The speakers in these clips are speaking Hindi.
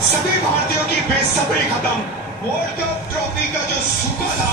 सभी भारतीयों की बेसब्री खत्म। वर्ल्ड कप ट्रॉफी का जो सूखा था,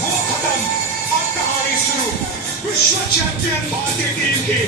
वो खत्म। अब कहानी शुरू। विश्व चैंपियन भारतीय टीम की।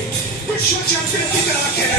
विश्व चैंपियन की तरह खेले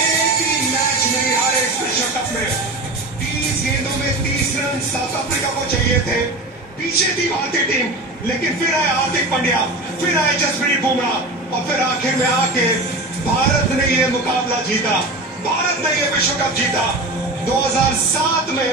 एक ही मैच नहीं, हारे इस विश्व कप में। तीस गेंदों में तीस रन साउथ अफ्रीका को चाहिए थे। पीछे थी भारतीय टीम लेकिन फिर आए हार्दिक पांड्या, फिर आए जसप्रीत बुमराह, और फिर आखिर में आके भारत ने यह मुकाबला जीता। भारत ने यह विश्व कप जीता। 2007 में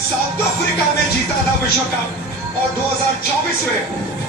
साउथ अफ्रीका ने जीता था विश्व कप और 2024 में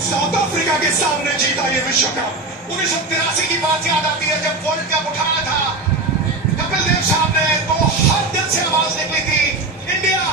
साउथ अफ्रीका के सामने जीता ये विश्व कप। उन्नीस सौ तिरासी की बात याद आती है जब वर्ल्ड कप उठाना था। कपिल देव साहब ने तो हर दिल से आवाज़ निकली थी, इंडिया,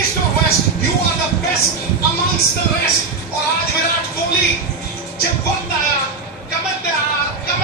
ईस्ट और west you are the best amongst the rest और आज विराट कोहली जब वक्त आया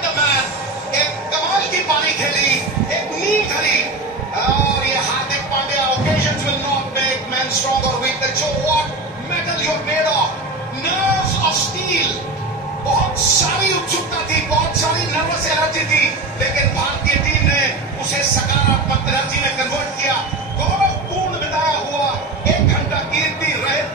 द मैन एक कमाल की पारी खेली, एक नींद धरी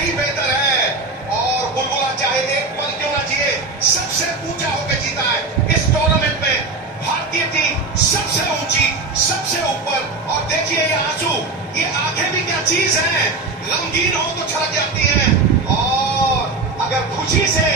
कहीं बेहतर है। और बुलबुला चाहे एक पल क्यों ना जिए, सबसे ऊँचा होकर जीता है। इस टूर्नामेंट में भारतीय टीम सबसे ऊँची, सबसे ऊपर। और देखिए ये आँसू, ये आँखें भी क्या चीज़ है? रंगीन हो तो छलक जाती हैं। और अगर खुशी से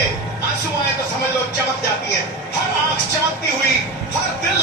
आँसू आए तो समझ लो चमक जाती है। हर आँख चमकती हुई, हर दिल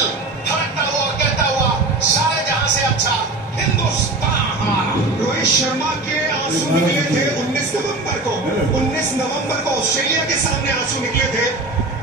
धड़कता हुआ और कहता हुआ, सारे जहाँ से अच्छा हिंदुस्तान। हमारा रोहित शर्मा के आँसू निकले थे 19 नवंबर को। 19 नवंबर को ऑस्ट्रेलिया के सामने आँसू निकले थे।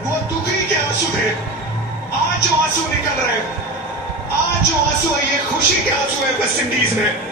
वो दुखी के आँसू थे। आज जो आँसू निकल रहे हैं। आज जो आँसू है। ये खुशी के आँसू है वेस्ट इंडीज में।